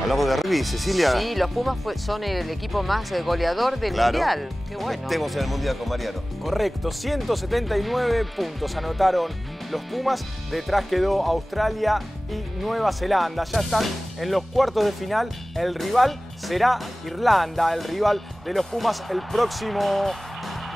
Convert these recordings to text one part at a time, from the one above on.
Hablamos de rugby, Cecilia. Sí, los Pumas son el equipo más eh, goleador del Mundial. Qué bueno. Estemos en el Mundial con Mariano. Correcto, 179 puntos anotaron los Pumas. Detrás quedó Australia y Nueva Zelanda. Ya están en los cuartos de final. El rival será Irlanda, el rival de los Pumas el próximo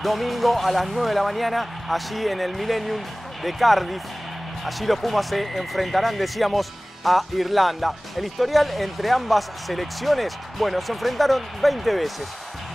domingo a las 9 de la mañana, allí en el Millennium de Cardiff. Allí los Pumas se enfrentarán, decíamos, a Irlanda. El historial entre ambas selecciones, bueno, se enfrentaron 20 veces.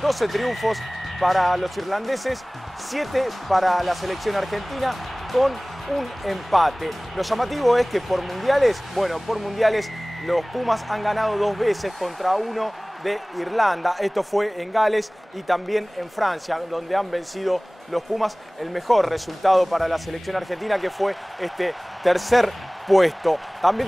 12 triunfos para los irlandeses, 7 para la selección argentina, con un empate. Lo llamativo es que por mundiales, bueno, por mundiales los Pumas han ganado dos veces contra uno de Irlanda. Esto fue en Gales y también en Francia, donde han vencido los Pumas el mejor resultado para la selección argentina, que fue este tercer puesto. También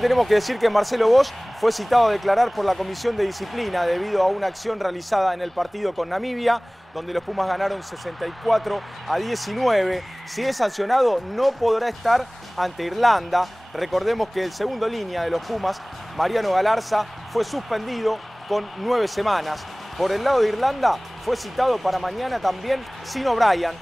tenemos que decir que Marcelo Bosch fue citado a declarar por la Comisión de Disciplina debido a una acción realizada en el partido con Namibia, donde los Pumas ganaron 64 a 19. Si es sancionado, no podrá estar ante Irlanda. Recordemos que el segundo línea de los Pumas, Mariano Galarza, fue suspendido con nueve semanas. Por el lado de Irlanda, fue citado para mañana también Sino Bryan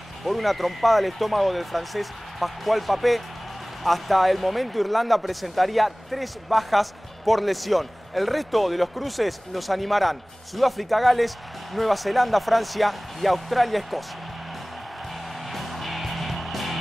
por una trompada al estómago del francés Pascual Papé, hasta el momento Irlanda presentaría tres bajas por lesión. El resto de los cruces los animarán Sudáfrica-Gales, Nueva Zelanda-Francia y Australia-Escocia.